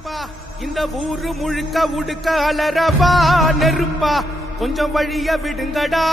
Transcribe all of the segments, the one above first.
நெருப்பா. இந்த ஊரு முழுக்க உடுக்க அலறவா. நெருப்பா. கொஞ்சம் வழிய விடுங்கடா.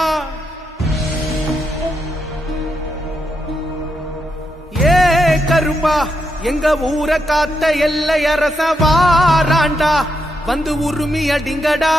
ஏ கருப்பா எங்க ஊரை காத்த எல்லை அரச வாராண்டா வந்து உருமி அடிங்கடா.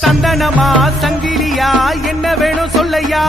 சந்தனமா சங்கிலியா என்ன வேணும் சொல்லையா?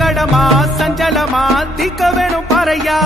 சங்கடமா சஞ்சலமா தீக்க வேணும் பாறையா?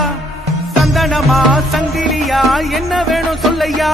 சந்தனமா சங்கிலியா என்ன வேணும் சொல்லையா?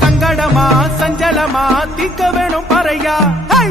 சங்கடமா சஞ்சலமா தீக்க வேணும் பாறையா? ஹை!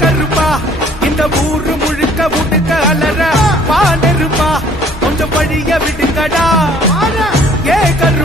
கருப்பா இந்த ஊரு முழுக்க முடுக்க அலற. பா நெருப்பா கொஞ்சம் வழிய விடுங்கடா. ஏ கரு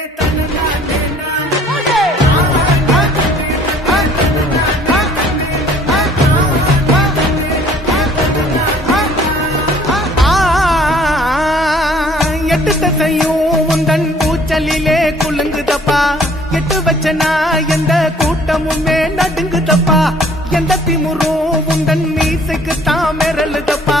எட்டு தசையும் உந்தன் பூச்சலிலே குலுங்குதப்பா. எட்டு வச்சனா எந்த கூட்டமுமே நடுங்குதப்பா. எந்த திமுறும் உந்தன் மீசைக்கு தான் மிரளுதப்பா.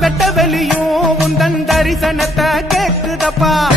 வெட்ட வெளியும் உந்தன் தரிசனத்தை கேட்குதப்பா.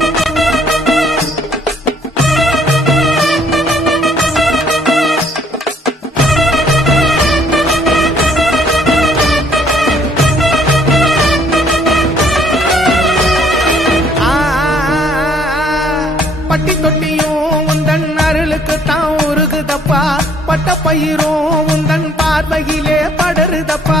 பயிரும் உந்தன் பார்வையிலே படருதப்பா.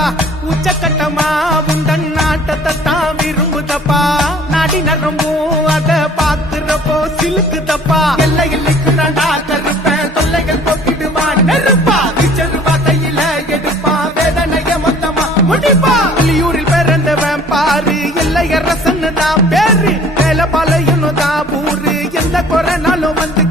உச்சக்கட்டமா உந்தன் நாட்டத்தை தான் விரும்புதப்பா. நாடி நரம்பும் அத பாக்குறப்போ சிலுக்குதப்பா. எல்லை இல்லைக்குறாண்டா கருப்பேன் தொல்லைகள் போக்கிடுமா? நெருப்பா. விச்சருவா கையில எடுப்பா. வேதனைய மொத்தமா முடிப்பா. வெளியூரில் பிறந்தவன் பாரு. எல்லை அரசன்னு தான் பேரு. வேலை பாலையுன்னு தான் ஊரு. எந்த குறைனாலும் வந்து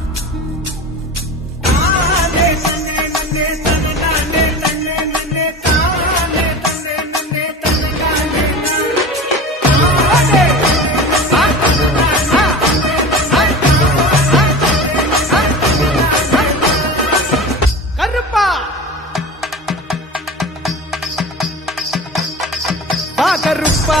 కరుప్పా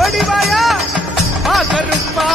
ఓడివాయా కరుప్పా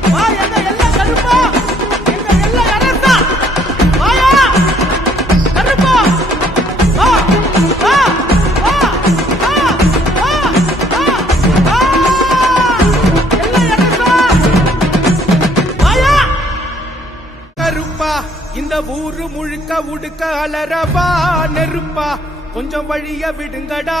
இந்த ஊரு முழுக்க உடுக்க அலறவா நெருப்பா? கொஞ்சம் வழிய விடுங்கடா.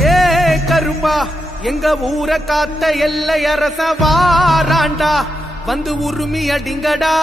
ஏ கருப்பா எங்க ஊரை காத்த எல்லை அரச வாராண்டா வந்து உருமி அடிங்கடா.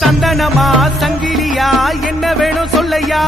சந்தனமா சங்கிலியா என்ன வேணும் சொல்லையா?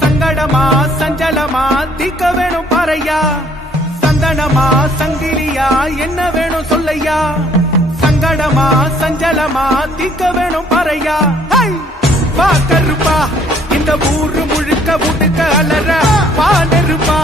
சங்கடமா சஞ்சலமா தீக்க வேணும் பாறையா? சந்தனமா சங்கிலியா என்ன வேணும் சொல்லையா? சங்கடமா சஞ்சலமா தீக்க வேணும் பறையா? ஹை! வா கருப்பா இந்த ஊரு முழுக்க முடுக்க அலற. வா நெருப்பா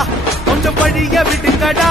கொஞ்சம் படிய விடுங்கடா.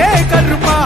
ஏ கருப்பா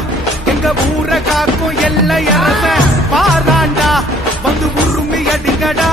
எங்க ஊர காக்கும் எல்லை அரச பாராண்டா வந்து உருமி அடிங்கடா.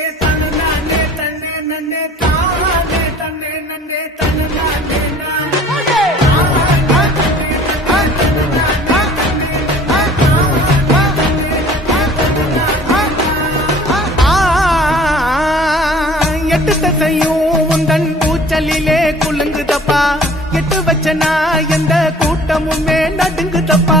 வச்சனா எந்த கூட்டமுமே நடுங்குதப்பா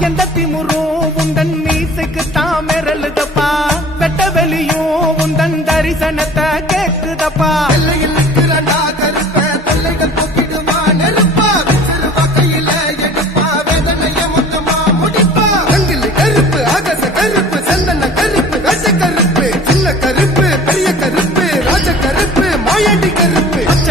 எந்த திமுறும் உந்தன் மீசுக்கு தான் மிரளுதப்பா வெட்ட வெளியும் உந்தன் தரிசனத்தை கேக்குதப்பா